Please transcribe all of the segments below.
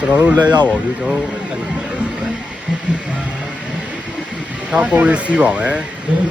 ကျွန်တော်တို့လက်ရောက်ပါပြီကျွန်တော်တို့ထောက်ပုံရေးစီးပါမယ်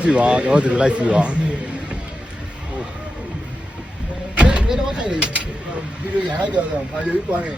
ကြည့်ပါကျွန်တော်တို့ဒီလိုလိုက်ကြည့်ပါဘယ်တော့ထိုင်လဲဒီလိုရဟကြောင်ဘာလို့ပွားနေ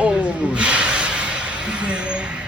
အိုး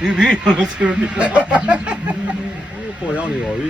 ဒီဘီလို့ဆိုပြီးပေါ်ရောက်နေပါပြီ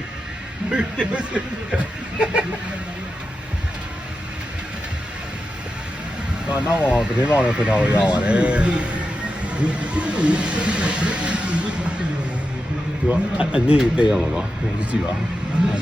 တော့တော့သတင်းပေါင်းလည်းဖွင့်ထားလို့ရပါတယ်သူကအနည်းတက်ရမှာပါကြည့်ပါ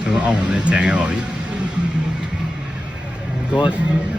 ကျွန်တော်အောက်မှာလည်းကြံခဲ့ပါပြီတော့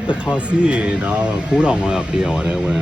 တစ်ခါစီးရင်ဒါ9500ပေးရပါတယ်ဝင်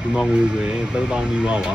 ဒီမှာငွေဆိုရင်3000နီးပါးပါ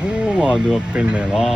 ဟိုးမှာသူပင်တယ်ပါ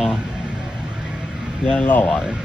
ရမ်းလောက်ပါတယ်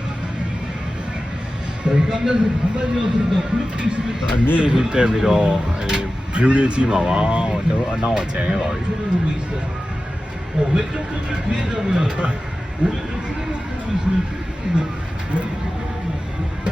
အမြင့်ကြီးတက်ပြီးတော့အဲ view လေးကြည့်မှာပါကျွန်တော်အနောက်ကိုကျန်ခဲ့ပါပြီ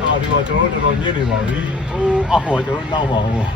အာဒီမှာကျွန်တော်တို့တော်တော်ညစ်နေပါပြီ။ဟိုးအော်ကျွန်တော်နောက်ပါဘူး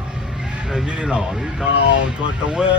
။အဲညစ်နေလာပါပြီ။တော့ကျွန်တော်တဝက်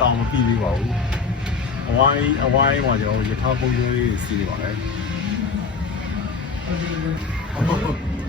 တောင်မပြီးသေးပါဘူး။ အဝိုင်းအဝိုင်းမှာကျွန်တော်ရထားပုံစံလေးစီးနေပါလေ။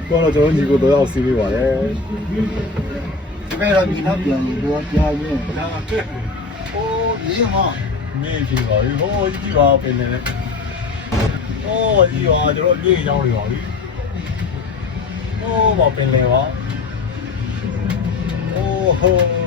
တော့ကျွန်တော်ညီကိုတော့ရောက်စီးနေပါလေဒီဘက်တော့ဒီနောက်ပြန်လို့ကြားရင်း။ဒါကဲအိုးရင်းဟောမြင့်ကြည့်ပါပြီ။ဟိုးကြည့်ပါပင်နေလေ။ဟိုးကြည့်ပါကျွန်တော်ညစ်ရောက်နေပါပြီ။ဟိုးပါပင်လေပါ။ဟိုးဟိုးခု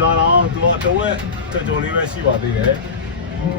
ဒါတော့သူကတဝက်ကြော်ကြော်လေးပဲရှိပါသေးတယ်။ဟို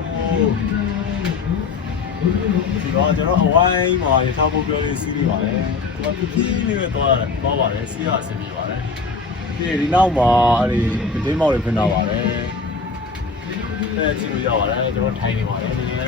ဒီတော့ကျွန်တော်အဝိုင်းမှာရထားပုတ်ပြောလေးစီးနေပါတယ်။သူကပြင်းလေးပဲသွားရတယ်။သွားပါတယ်စီးရအဆင်ပြေပါတယ်။ဒီဒီနောက်မှာအဲ့ဒီဒင်းမောက်တွေဖြစ်လာပါတယ်။အဲကြည့်လို့ရပါတယ်ကျွန်တော်ထိုင်နေပါတယ်။နည်းနည်း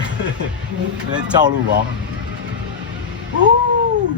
လေးကြောက်လို့ပါ။ဟူး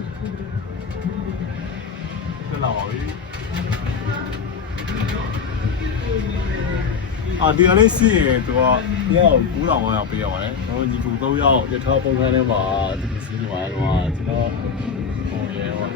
ပြန်လာပါပြီ။ အာဒီကလေးစီးရင်သူကညောက်9တောင်ရောက်ပေးရပါတယ်ကျွန်တော်ညီကူ3ယောက်ရထားပုံစံထဲမှာဒီစီးနေပါတယ်ကွာကျွန်တော်ဟိုရဲပါ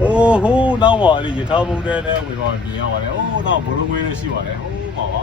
အိုးဟိုးတော့ပါလေရထားပုံစံထဲဝင်ပါပြင်ရပါတယ်အိုးတော့ဘလုံးဝင်းရှိပါတယ်ဟိုးပါပါ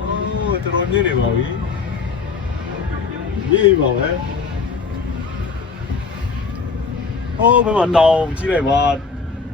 အိုးတော်တော်မြင့်နေပါပြီရေးပါပဲ ဟိုးဘယ်မှာတောင်ကြည့်လိုက်ပါ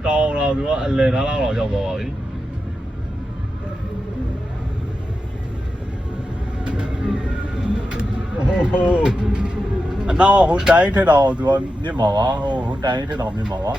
တောင်းတော့သူကအလယ်နားလောက်ရောက်သွားပါပြီဟိုဟိုအနောက်ဟိုတိုင်းထက်တော့သူကမြင့်မှာပါဟိုဟိုတိုင်းထက်တော့မြင့်မှာပါ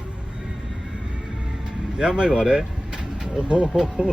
ရမိုက်ပါတယ်ဟိုဟိုဟို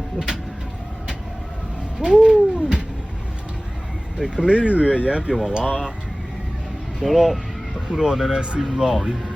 ဟိုဒီကလေးတွေရမ်းပြုံပါပါကျွန်တော်အခုတော့နည်းနည်းစီးပြီးသွားပါပြီညီ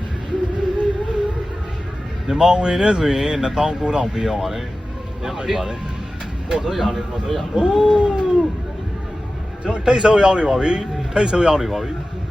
မောင်ဝင်နေဆိုရင်2900ပေးအောင်ပါလေ။ညံ့ပါလေပေါ်တော့ရလေပေါ်တော့ရ။အိုးကျွန်တော်ထိတ်ဆုံးရောက်နေပါပြီ။ထိတ်ဆုံးရောက်နေပါပြီ။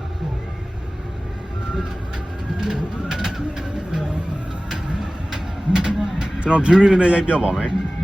ကျွန်တော် view လေးနဲ့ရိုက်ပြပါမယ်။